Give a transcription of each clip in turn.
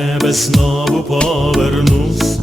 тебе знову повернусь,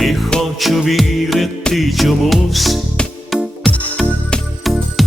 і хочу вірити чомусь,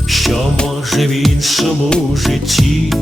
що може в іншому житті.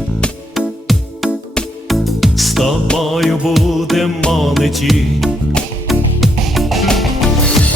З тобою будемо не ті.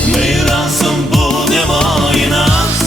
Ми разом будемо і нас,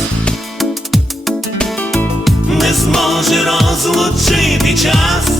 не зможе розлучити час.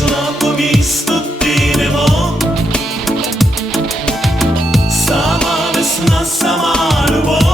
Ішла по місту ти Сама весна, сама любов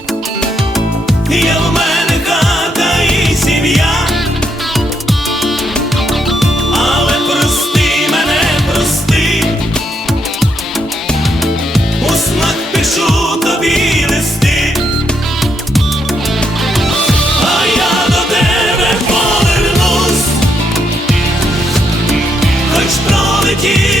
Politics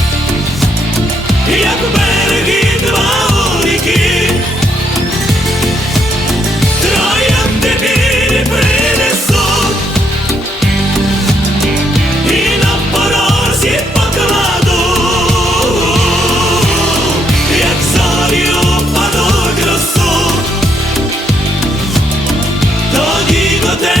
the day.